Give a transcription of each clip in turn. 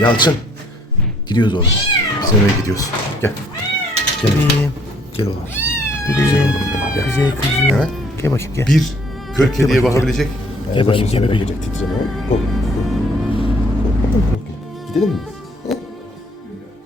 Yalçın. Gidiyoruz oğlum. Biz eve gidiyoruz. Gel. Gel. Bebeğim. Gel oğlum. Bebeğim. Gel. Güzel kızım. Ha? Gel bakayım gel. Bir kör kediye bakabilecek. Gel bakayım, gel bebeğim. Titreme. Korkma. Gidelim mi? He?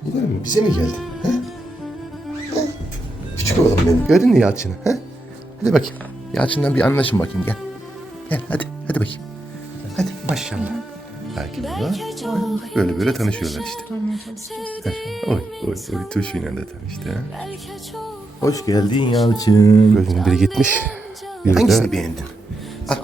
Gidelim mi? Bize mi geldin? He? He? Küçük oğlum benim. Gördün mü Yalçın'ı? He? Hadi bakayım. Yalçın'dan bir anlaşın bakayım gel. Gel hadi. Hadi bakayım. Hadi maşallah. Belki burada böyle böyle tanışıyorlar işte. Oy oy oy Tuşu'yla da tanıştı. ha. Hoş geldin Yalçın. Gözünün biri gitmiş. Biri Hangisini de beğendin?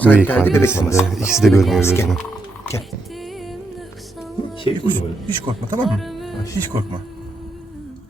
Göğe Bebek bebek maması. İkisi de görmüyor gözünü. Gel. Şey Hiç, hiç korkma tamam mı? Hiç korkma.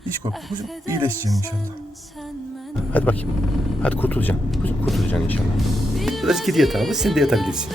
Hiç korkma. Kuzum iyileşeceksin inşallah. Hadi bakayım. Hadi kurtulacaksın. Kuzum kurtulacaksın inşallah. Burası kedi yatağımız. Sen de yatabilirsin.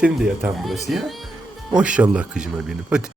Senin de yatağın burası ya. Maşallah kızıma benim. Hadi.